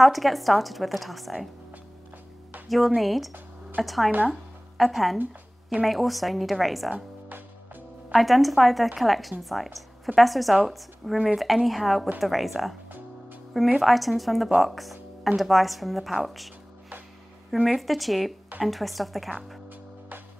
How to get started with the Tasso. You will need a timer, a pen, you may also need a razor. Identify the collection site. For best results, remove any hair with the razor. Remove items from the box and device from the pouch. Remove the tube and twist off the cap.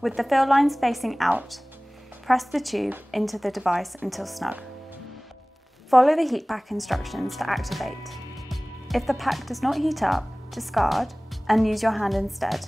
With the fill lines facing out, press the tube into the device until snug. Follow the heat pack instructions to activate. If the pack does not heat up, discard and use your hand instead.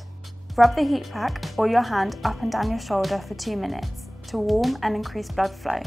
Rub the heat pack or your hand up and down your shoulder for two minutes to warm and increase blood flow.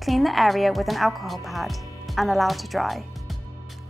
Clean the area with an alcohol pad and allow to dry.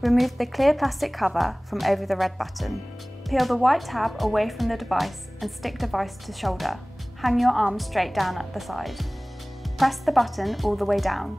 Remove the clear plastic cover from over the red button. Peel the white tab away from the device and stick device to shoulder. Hang your arm straight down at the side. Press the button all the way down.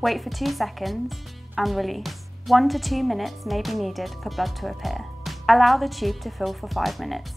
Wait for two seconds and release. One to two minutes may be needed for blood to appear. Allow the tube to fill for five minutes.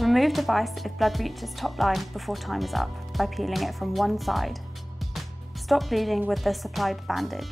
Remove device if blood reaches top line before time is up by peeling it from one side. Stop bleeding with the supplied bandage.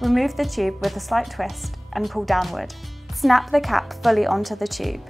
Remove the tube with a slight twist and pull downward. Snap the cap fully onto the tube.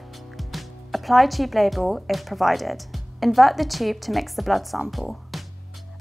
Apply tube label if provided. Invert the tube to mix the blood sample.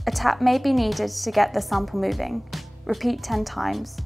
A tap may be needed to get the sample moving. Repeat 10 times.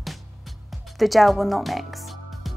The gel will not mix.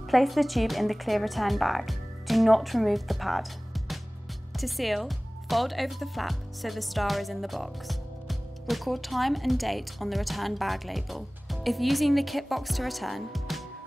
Place the tube in the clear return bag. Do not remove the pad. To seal, fold over the flap so the star is in the box. Record time and date on the return bag label. If using the kit box to return,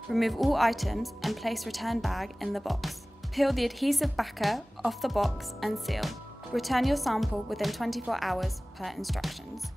remove all items and place return bag in the box. Peel the adhesive backer off the box and seal. Return your sample within 24 hours per instructions.